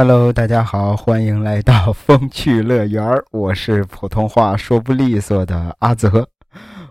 Hello，大家好，欢迎来到风趣乐园我是普通话说不利索的阿泽，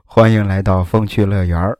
欢迎来到风趣乐园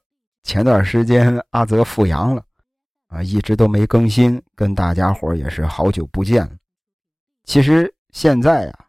前段时间阿泽复阳了，啊，一直都没更新，跟大家伙也是好久不见了。其实现在啊，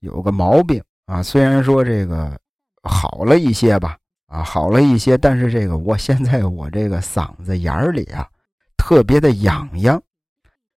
有个毛病啊，虽然说这个好了一些吧，啊，好了一些，但是这个我现在我这个嗓子眼里啊，特别的痒痒。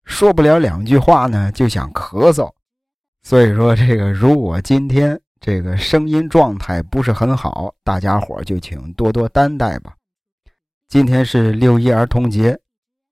说不了两句话呢，就想咳嗽，所以说这个如果今天这个声音状态不是很好，大家伙就请多多担待吧。今天是六一儿童节，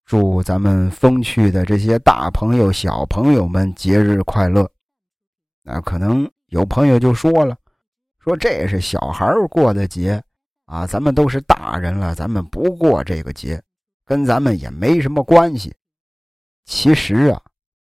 祝咱们风趣的这些大朋友、小朋友们节日快乐。那可能有朋友就说了，说这是小孩过的节啊，咱们都是大人了，咱们不过这个节，跟咱们也没什么关系。其实啊，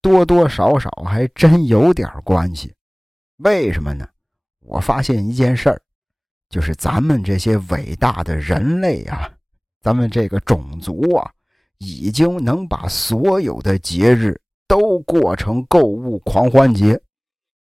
多多少少还真有点关系。为什么呢？我发现一件事儿，就是咱们这些伟大的人类啊，咱们这个种族啊，已经能把所有的节日都过成购物狂欢节。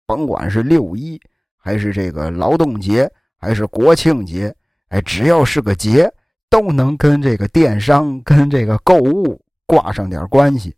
甭管是六一，还是这个劳动节，还是国庆节，哎，只要是个节，都能跟这个电商、跟这个购物挂上点关系。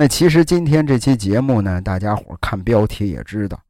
那其实今天这期节目呢，大家伙看标题也知道，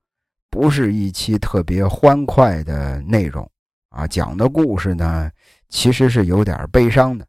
不是一期特别欢快的内容啊。讲的故事呢，其实是有点悲伤的，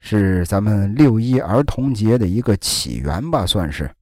是咱们六一儿童节的一个起源吧，算是。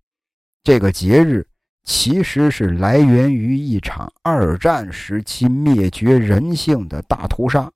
这个节日其实是来源于一场二战时期灭绝人性的大屠杀。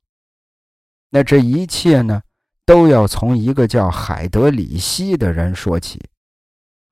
那这一切呢，都要从一个叫海德里希的人说起。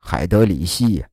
海德里希，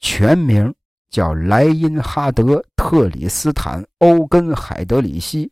全名叫莱因哈德·特里斯坦·欧根·海德里希。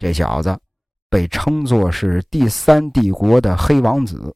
这小子被称作是第三帝国的黑王子。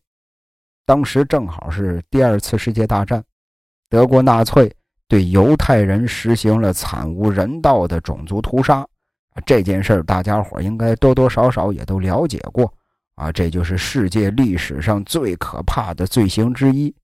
当时正好是第二次世界大战，德国纳粹对犹太人实行了惨无人道的种族屠杀。这件事大家伙应该多多少少也都了解过啊，这就是世界历史上最可怕的罪行之一。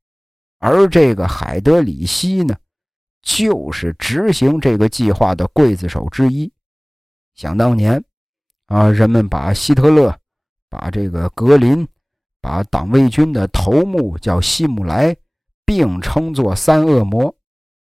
而这个海德里希呢，就是执行这个计划的刽子手之一。想当年，啊，人们把希特勒、把这个格林、把党卫军的头目叫希姆莱，并称作“三恶魔”。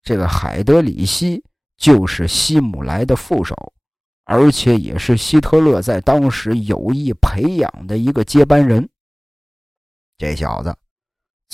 这个海德里希就是希姆莱的副手，而且也是希特勒在当时有意培养的一个接班人。这小子。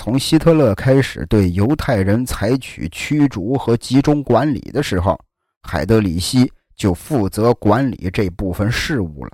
从希特勒开始对犹太人采取驱逐和集中管理的时候，海德里希就负责管理这部分事务了。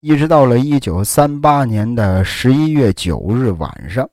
一直到了1938年的11月9日晚上，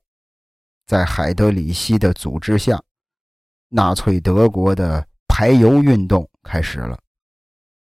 在海德里希的组织下，纳粹德国的排犹运动开始了。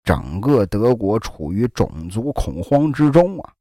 整个德国处于种族恐慌之中啊！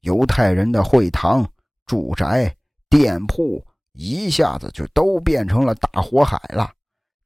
犹太人的会堂、住宅。店铺一下子就都变成了大火海了，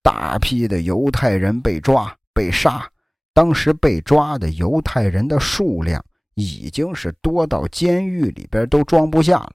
大批的犹太人被抓被杀。当时被抓的犹太人的数量已经是多到监狱里边都装不下了。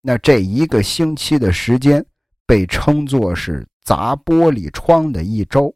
那这一个星期的时间被称作是砸玻璃窗的一周，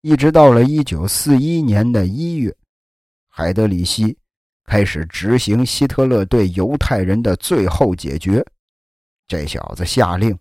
一直到了一九四一年的一月，海德里希。开始执行希特勒对犹太人的最后解决。这小子下令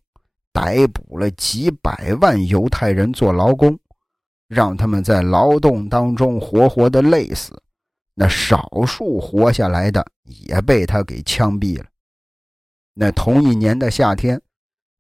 逮捕了几百万犹太人做劳工，让他们在劳动当中活活的累死。那少数活下来的也被他给枪毙了。那同一年的夏天，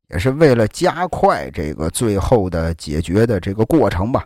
也是为了加快这个最后的解决的这个过程吧，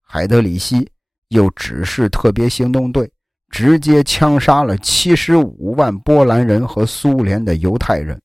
海德里希又指示特别行动队。直接枪杀了七十五万波兰人和苏联的犹太人，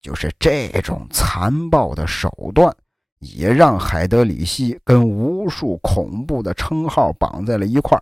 就是这种残暴的手段，也让海德里希跟无数恐怖的称号绑在了一块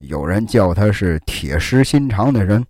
有人叫他是铁石心肠的人，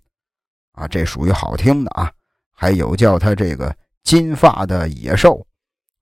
啊，这属于好听的啊；还有叫他这个金发的野兽，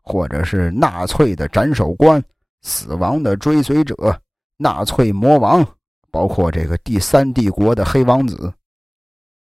或者是纳粹的斩首官、死亡的追随者、纳粹魔王。包括这个第三帝国的黑王子，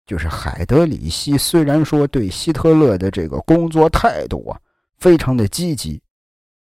就是海德里希虽然说对希特勒的这个工作态度啊非常的积极，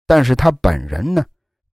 但是他本人呢，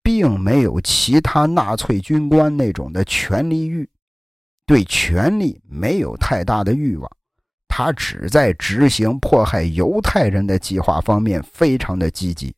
并没有其他纳粹军官那种的权力欲，对权力没有太大的欲望，他只在执行迫害犹太人的计划方面非常的积极。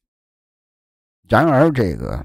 然而，这个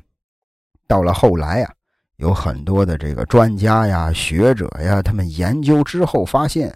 到了后来啊。有很多的这个专家呀、学者呀，他们研究之后发现，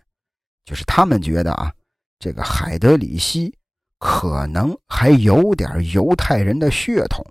就是他们觉得啊，这个海德里希可能还有点犹太人的血统，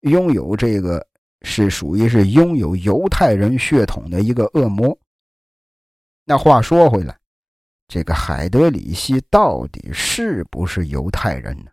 拥有这个是属于是拥有犹太人血统的一个恶魔。那话说回来，这个海德里希到底是不是犹太人呢？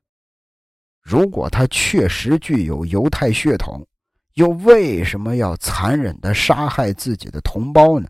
如果他确实具有犹太血统，又为什么要残忍的杀害自己的同胞呢？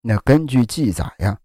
那根据记载呀，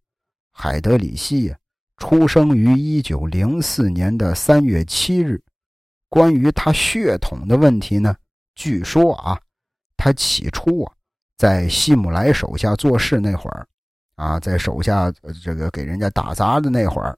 海德里希呀出生于一九零四年的三月七日。关于他血统的问题呢，据说啊，他起初啊在希姆莱手下做事那会儿，啊，在手下这个给人家打杂的那会儿，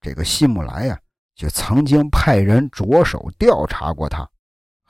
这个希姆莱呀就曾经派人着手调查过他。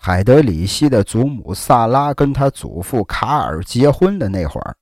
海德里希的祖母萨拉跟他祖父卡尔结婚的那会儿，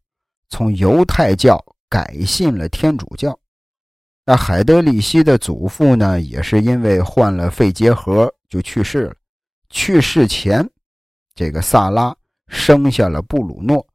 从犹太教改信了天主教。那海德里希的祖父呢，也是因为患了肺结核就去世了。去世前，这个萨拉生下了布鲁诺，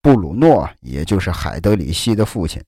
布鲁诺也就是海德里希的父亲。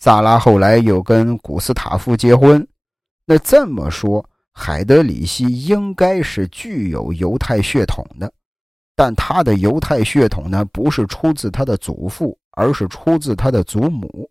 萨拉后来又跟古斯塔夫结婚。那这么说。海德里希应该是具有犹太血统的，但他的犹太血统呢，不是出自他的祖父，而是出自他的祖母。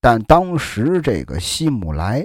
但当时这个希姆莱，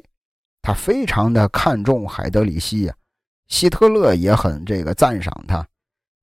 他非常的看重海德里希呀，希特勒也很这个赞赏他，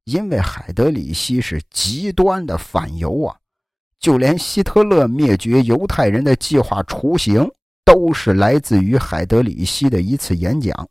因为海德里希是极端的反犹啊，就连希特勒灭绝犹太人的计划雏形。都是来自于海德里希的一次演讲。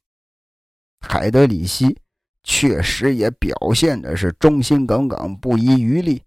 海德里希确实也表现的是忠心耿耿、不遗余力。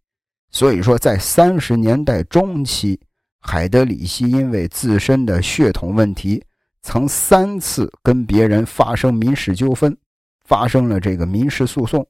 所以说，在三十年代中期，海德里希因为自身的血统问题，曾三次跟别人发生民事纠纷，发生了这个民事诉讼。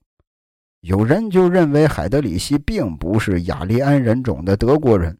有人就认为海德里希并不是雅利安人种的德国人，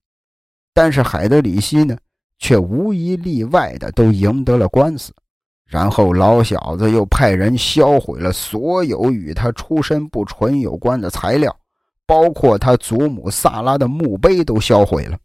但是海德里希呢？却无一例外的都赢得了官司，然后老小子又派人销毁了所有与他出身不纯有关的材料，包括他祖母萨拉的墓碑都销毁了。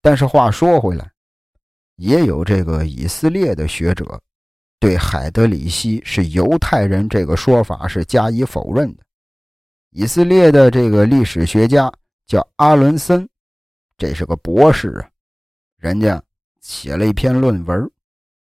但是话说回来，也有这个以色列的学者对海德里希是犹太人这个说法是加以否认的。以色列的这个历史学家叫阿伦森，这是个博士啊。人家写了一篇论文，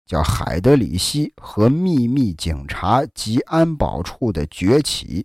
叫《海德里希和秘密警察及安保处的崛起》。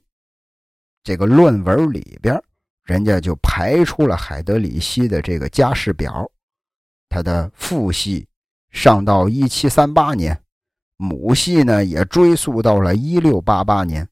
这个论文里边，人家就排出了海德里希的这个家世表，他的父系上到1738年，母系呢也追溯到了1688年，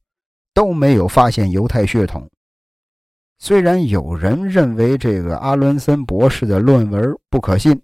都没有发现犹太血统。虽然有人认为这个阿伦森博士的论文不可信，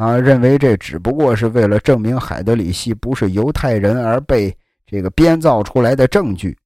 啊，认为这只不过是为了证明海德里希不是犹太人而被这个编造出来的证据，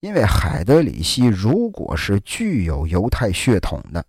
因为海德里希如果是具有犹太血统的，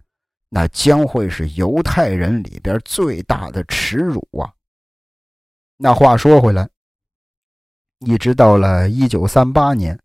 那将会是犹太人里边最大的耻辱啊。那话说回来，一直到了一九三八年，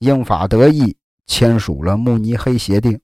英法德意。签署了慕尼黑协定，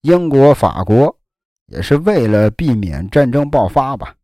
英国、法国也是为了避免战争爆发吧，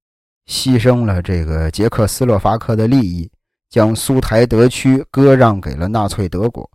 牺牲了这个捷克斯洛伐克的利益，将苏台德区割让给了纳粹德国。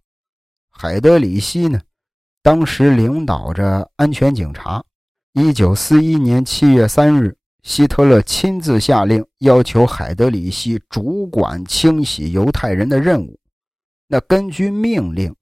海德里希呢，当时领导着安全警察。一九四一年七月三日，希特勒亲自下令，要求海德里希主管清洗犹太人的任务。那根据命令。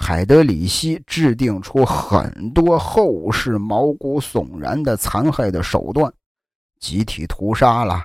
海德里希制定出很多后世毛骨悚然的残害的手段，集体屠杀了，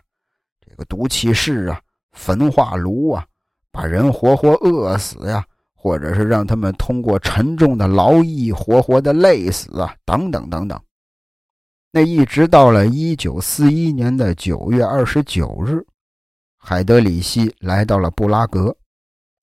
这个毒气室啊，焚化炉啊，把人活活饿死呀，或者是让他们通过沉重的劳役活活的累死啊，等等等等。那一直到了一九四一年的九月二十九日，海德里希来到了布拉格，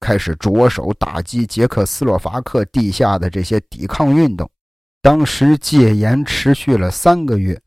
开始着手打击捷克斯洛伐克地下的这些抵抗运动。当时戒严持续了三个月，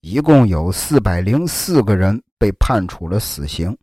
一共有四百零四个人被判处了死刑，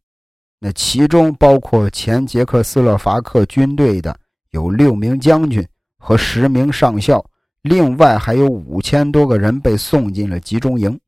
那其中包括前捷克斯洛伐克军队的有六名将军和十名上校。另外还有五千多个人被送进了集中营，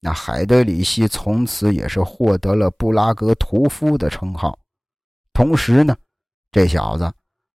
那海德里希从此也是获得了布拉格屠夫的称号。同时呢，这小子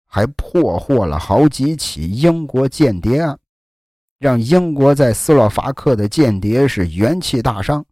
还破获了好几起英国间谍案，让英国在斯洛伐克的间谍是元气大伤。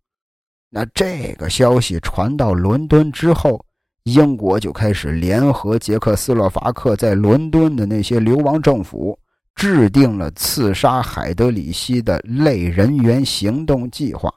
那这个消息传到伦敦之后，英国就开始联合捷克斯洛伐克在伦敦的那些流亡政府。制定了刺杀海德里希的类人猿行动计划。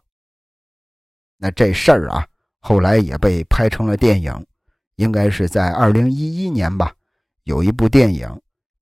那这事儿啊，后来也被拍成了电影，应该是在二零一一年吧。有一部电影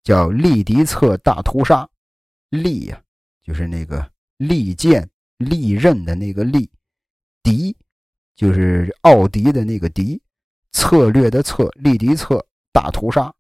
叫《利迪策大屠杀》，利呀，就是那个利剑、利刃的那个利；迪，就是奥迪的那个迪；策略的策，利迪策大屠杀。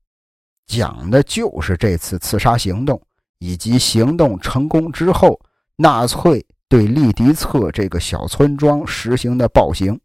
讲的就是这次刺杀行动，以及行动成功之后，纳粹对利迪策这个小村庄实行的暴行。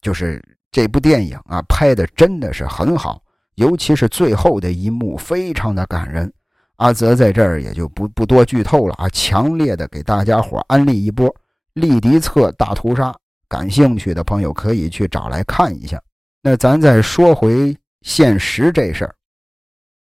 就是这部电影啊，拍的真的是很好，尤其是最后的一幕，非常的感人。阿泽在这儿也就不不多剧透了啊，强烈的给大家伙安利一波《利迪策大屠杀》，感兴趣的朋友可以去找来看一下。那咱再说回现实这事儿。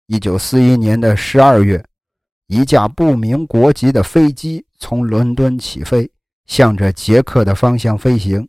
一九四一年的十二月，一架不明国籍的飞机从伦敦起飞，向着捷克的方向飞行。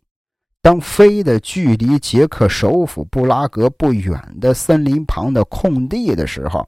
当飞的距离捷克首府布拉格不远的森林旁的空地的时候，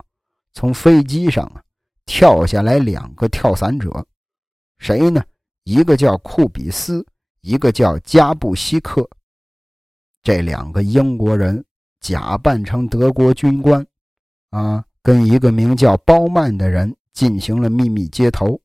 从飞机上啊跳下来两个跳伞者，谁呢？一个叫库比斯，一个叫加布西克。这两个英国人假扮成德国军官。啊，跟一个名叫包曼的人进行了秘密接头。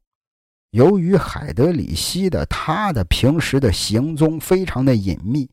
由于海德里希的他的平时的行踪非常的隐秘，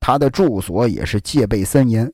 他的住所也是戒备森严，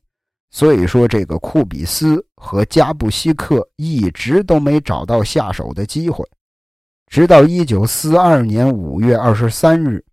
所以说这个库比斯和加布西克一直都没找到下手的机会。直到一九四二年五月二十三日，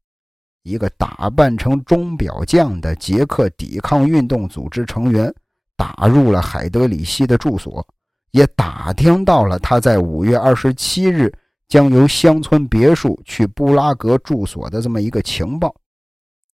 一个打扮成钟表匠的捷克抵抗运动组织成员。打入了海德里希的住所，也打听到了他在五月二十七日将由乡村别墅去布拉格住所的这么一个情报。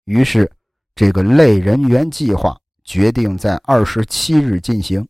于是，这个类人猿计划决定在二十七日进行。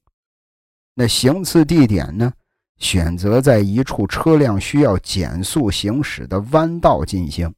那行刺地点呢？选择在一处车辆需要减速行驶的弯道进行。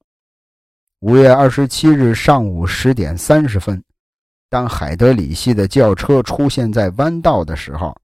五月二十七日上午十点三十分。当海德里希的轿车出现在弯道的时候，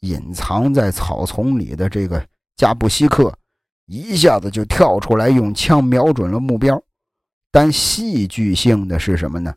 隐藏在草丛里的这个加布西克一下子就跳出来，用枪瞄准了目标。但戏剧性的是什么呢？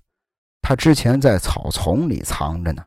他之前在草丛里藏着呢，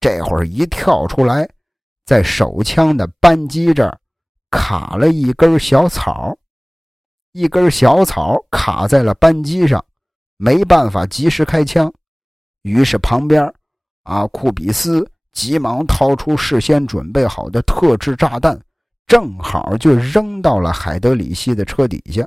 这会儿一跳出来，在手枪的扳机这儿卡了一根小草，一根小草卡在了扳机上，没办法及时开枪。于是旁边，啊，库比斯急忙掏出事先准备好的特制炸弹，正好就扔到了海德里希的车底下。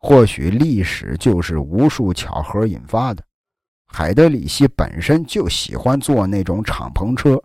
或许历史就是无数巧合引发的。海德里希本身就喜欢坐那种敞篷车，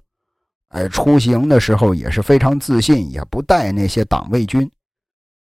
哎，出行的时候也是非常自信，也不带那些党卫军。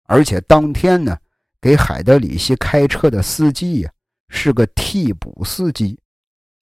而且当天呢，给海德里希开车的司机呀，是个替补司机。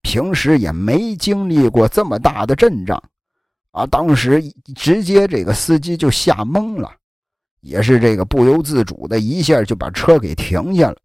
平时也没经历过这么大的阵仗，啊，当时直接这个司机就吓懵了，也是这个不由自主的一下就把车给停下了，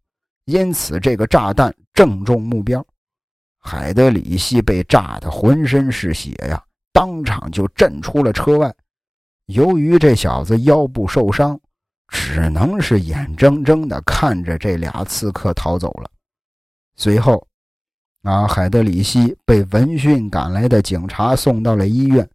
因此这个炸弹正中目标，海德里希被炸得浑身是血呀，当场就震出了车外。由于这小子腰部受伤，只能是眼睁睁的看着这俩刺客逃走了。随后。啊，海德里希被闻讯赶来的警察送到了医院，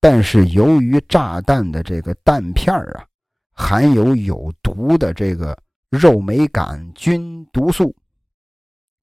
但是由于炸弹的这个弹片啊，含有有毒的这个肉霉杆菌毒素。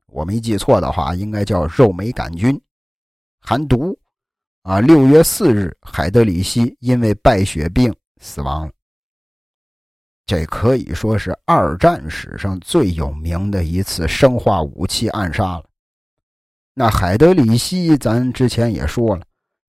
我没记错的话，应该叫肉霉杆菌，含毒。啊，六月四日，海德里希因为败血病死亡了。这可以说是二战史上最有名的一次生化武器暗杀了。那海德里希，咱之前也说了，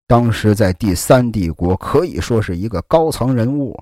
当时在第三帝国可以说是一个高层人物，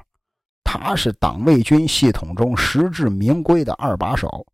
他是党卫军系统中实至名归的二把手。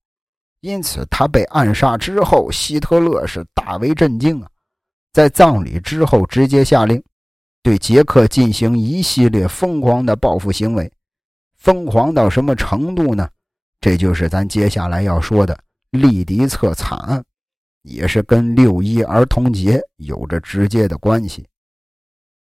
因此，他被暗杀之后，希特勒是大为震惊啊！在葬礼之后，直接下令对捷克进行一系列疯狂的报复行为。疯狂到什么程度呢？这就是咱接下来要说的利迪策惨案，也是跟六一儿童节有着直接的关系。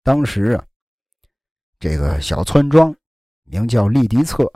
当时啊，这个小村庄名叫利迪策，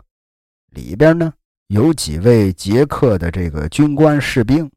里边呢。有几位捷克的这个军官士兵，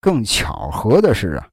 更巧合的是啊，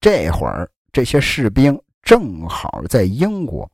这会儿这些士兵正好在英国，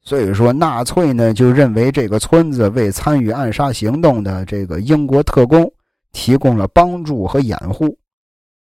所以说纳粹呢就认为这个村子为参与暗杀行动的这个英国特工提供了帮助和掩护。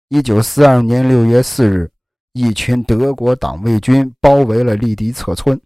一九四二年六月四日，一群德国党卫军包围了利迪策村，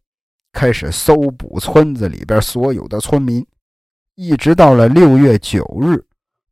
开始搜捕村子里边所有的村民。一直到了六月九日，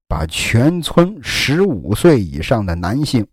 把全村十五岁以上的男性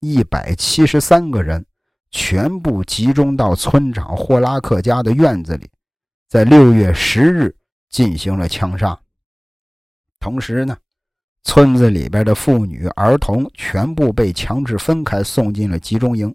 一百七十三个人全部集中到村长霍拉克家的院子里，在六月十日进行了枪杀。同时呢，村子里边的妇女、儿童全部被强制分开送进了集中营。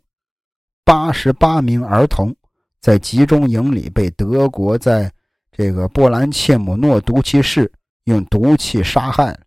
八十八名儿童在集中营里被德国在。这个波兰切姆诺毒气室用毒气杀害，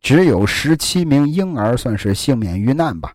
只有十七名婴儿算是幸免于难吧，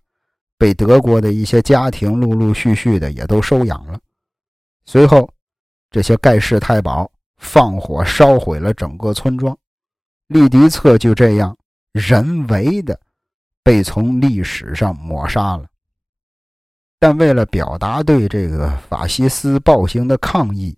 被德国的一些家庭陆陆续续的也都收养了。随后，这些盖世太保放火烧毁了整个村庄，利迪策就这样人为的被从历史上抹杀了。但为了表达对这个法西斯暴行的抗议。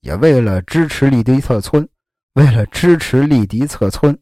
也为了支持利迪策村，为了支持利迪策村，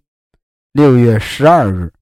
六月十二日，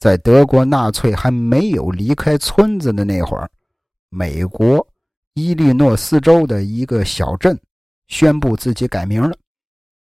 在德国纳粹还没有离开村子的那会儿，美国伊利诺斯州的一个小镇宣布自己改名了。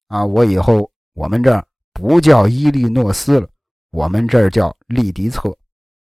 啊，我以后我们这儿不叫伊利诺斯了，我们这儿叫利迪策。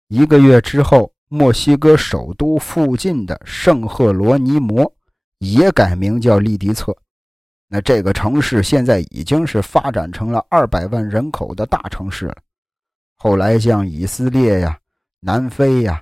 一个月之后，墨西哥首都附近的圣赫罗尼摩。也改名叫利迪策，那这个城市现在已经是发展成了二百万人口的大城市了。后来像以色列呀、南非呀、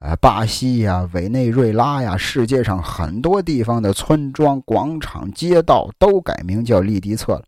呃巴西呀、委内瑞拉呀，世界上很多地方的村庄、广场、街道都改名叫利迪策了，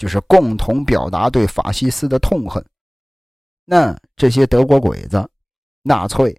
就是共同表达对法西斯的痛恨。那这些德国鬼子、纳粹，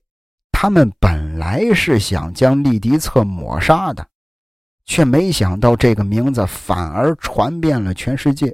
他们本来是想将利迪策抹杀的。却没想到，这个名字反而传遍了全世界。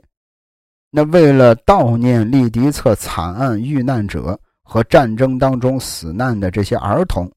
那为了悼念利迪策惨案遇难者和战争当中死难的这些儿童，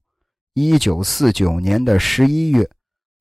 一九四九年的十一月，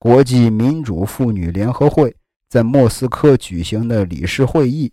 国际民主妇女联合会在莫斯科举行的理事会议，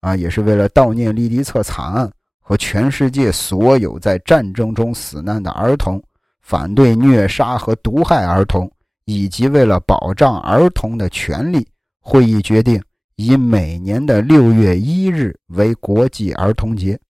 啊，也是为了悼念利迪策惨案和全世界所有在战争中死难的儿童，反对虐杀和毒害儿童。以及为了保障儿童的权利，会议决定以每年的六月一日为国际儿童节。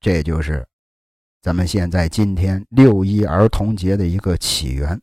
这就是咱们现在今天六一儿童节的一个起源。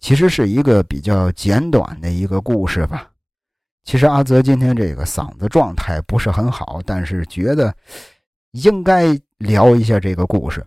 其实是一个比较简短的一个故事吧。其实阿泽今天这个嗓子状态不是很好，但是觉得应该聊一下这个故事。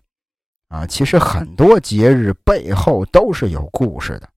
啊，其实很多节日背后都是有故事的。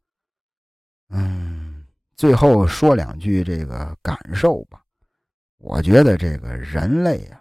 嗯，最后说两句这个感受吧。我觉得这个人类啊，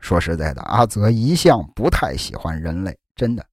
说实在的，阿泽一向不太喜欢人类，真的。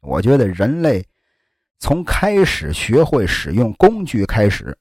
我觉得人类从开始学会使用工具开始，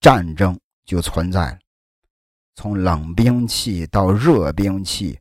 战争就存在了。从冷兵器到热兵器。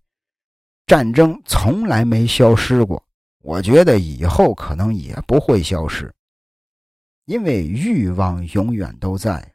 战争从来没消失过，我觉得以后可能也不会消失。因为欲望永远都在。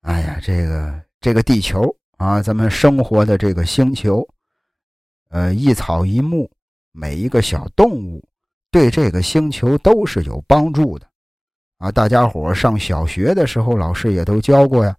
哎呀，这个这个地球啊，咱们生活的这个星球，呃，一草一木，每一个小动物，对这个星球都是有帮助的。啊，大家伙上小学的时候，老师也都教过呀，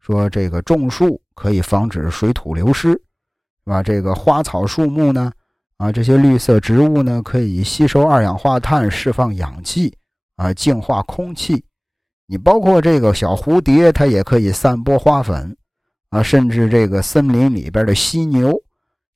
说这个种树可以防止水土流失，是吧？这个花草树木呢，啊，这些绿色植物呢，可以吸收二氧化碳，释放氧气，啊，净化空气。你包括这个小蝴蝶，它也可以散播花粉，啊，甚至这个森林里边的犀牛，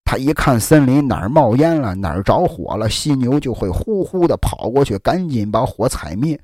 他一看森林哪儿冒烟了，哪儿着火了，犀牛就会呼呼的跑过去，赶紧把火踩灭。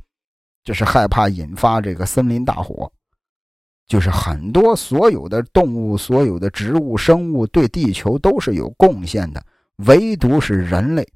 就是害怕引发这个森林大火，就是很多所有的动物、所有的植物、生物对地球都是有贡献的，唯独是人类。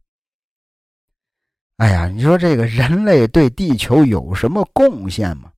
哎呀，你说这个人类对地球有什么贡献吗？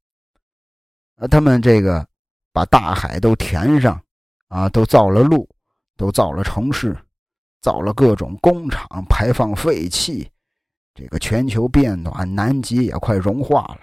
啊，他们这个把大海都填上，啊，都造了路，都造了城市，造了各种工厂，排放废气。这个全球变暖，南极也快融化了。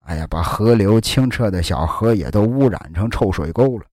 哎呀，把河流清澈的小河也都污染成臭水沟了。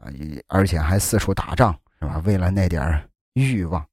啊，而且还四处打仗，是吧？为了那点欲望，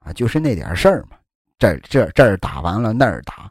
啊，就是那点事儿嘛。这这这儿打完了，那儿打。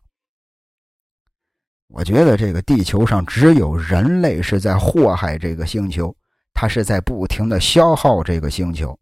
我觉得这个地球上只有人类是在祸害这个星球，他是在不停的消耗这个星球。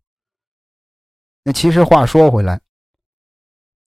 那其实话说回来。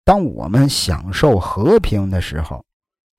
当我们享受和平的时候，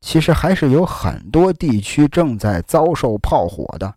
其实还是有很多地区正在遭受炮火的，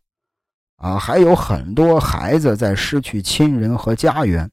啊，还有很多孩子在失去亲人和家园。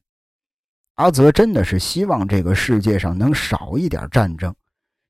阿泽真的是希望这个世界上能少一点战争，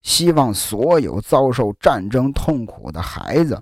希望所有遭受战争痛苦的孩子，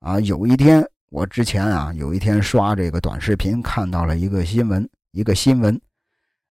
啊，有一天，我之前啊，有一天刷这个短视频看到了一个新闻，一个新闻，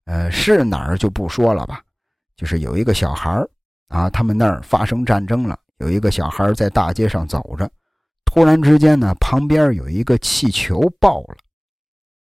呃，是哪儿就不说了吧。就是有一个小孩啊，他们那儿发生战争了。有一个小孩在大街上走着，突然之间呢，旁边有一个气球爆了，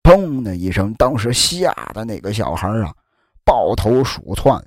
砰的一声，当时吓得那个小孩啊，抱头鼠窜，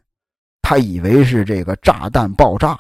他以为是这个炸弹爆炸。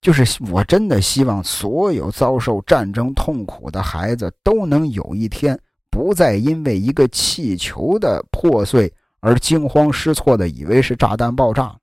就是我真的希望所有遭受战争痛苦的孩子都能有一天不再因为一个气球的破碎。而惊慌失措的以为是炸弹爆炸。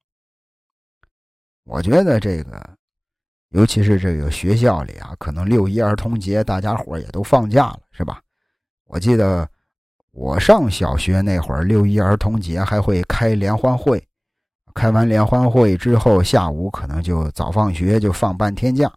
我觉得这个，尤其是这个学校里啊，可能六一儿童节大家伙也都放假了，是吧？我记得我上小学那会儿，六一儿童节还会开联欢会，开完联欢会之后，下午可能就早放学，就放半天假。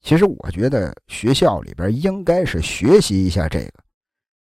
其实我觉得学校里边应该是学习一下这个。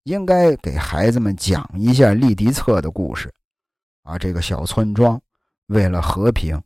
应该给孩子们讲一下利迪策的故事，啊，这个小村庄为了和平，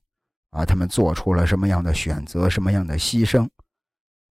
啊，他们做出了什么样的选择，什么样的牺牲？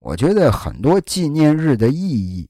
我觉得很多纪念日的意义，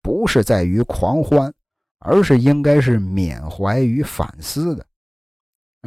不是在于狂欢，而是应该是缅怀与反思的，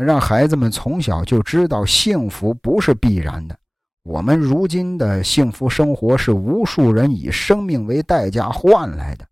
让孩子们从小就知道幸福不是必然的。我们如今的幸福生活是无数人以生命为代价换来的。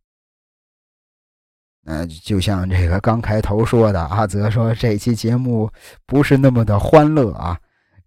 嗯，就像这个刚开头说的，阿泽说这期节目不是那么的欢乐啊，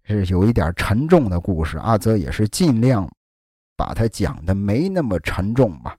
是有一点沉重的故事。阿泽也是尽量把它讲的没那么沉重吧。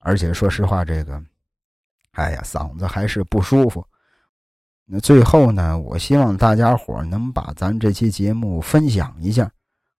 而且说实话，这个，哎呀，嗓子还是不舒服。那最后呢，我希望大家伙能把咱这期节目分享一下，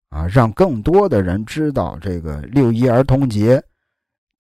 啊，让更多的人知道这个六一儿童节。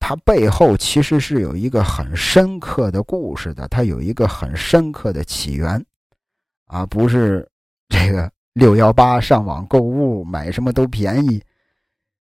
它背后其实是有一个很深刻的故事的，它有一个很深刻的起源，啊，不是这个六幺八上网购物买什么都便宜，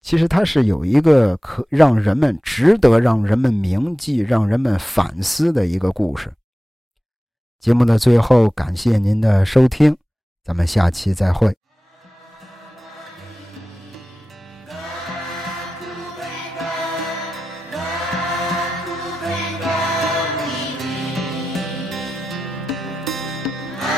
其实它是有一个可让人们值得让人们铭记、让人们反思的一个故事。节目的最后，感谢您的收听，咱们下期再会。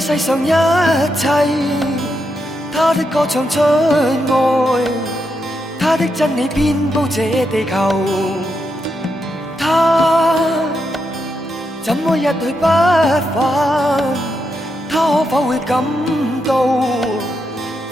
世上一切，他他的歌唱出爱，他的真理遍布这地球。他怎么一去不返？他可否会感到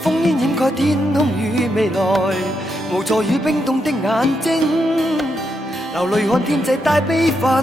烽烟掩盖天空与未来？无助与冰冻的眼睛，流泪看天际带悲愤。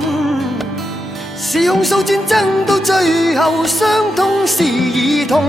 是控诉战争到最后，伤痛是儿童。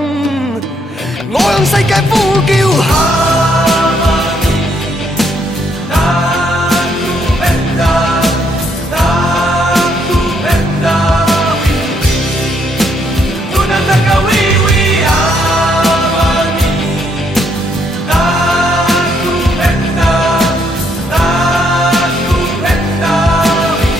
我向世界呼叫。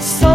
心，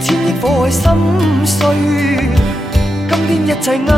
千亿火海心碎，今天一切厄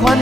困，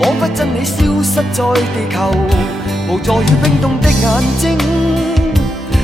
仿佛真理消失在地球，无助与冰冻的眼睛，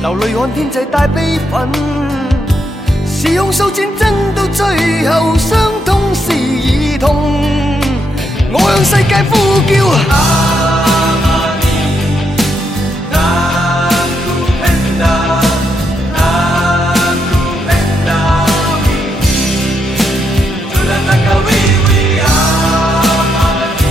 流泪看天际带悲愤。是控诉战争到最后，伤痛是儿童。我向世界呼叫。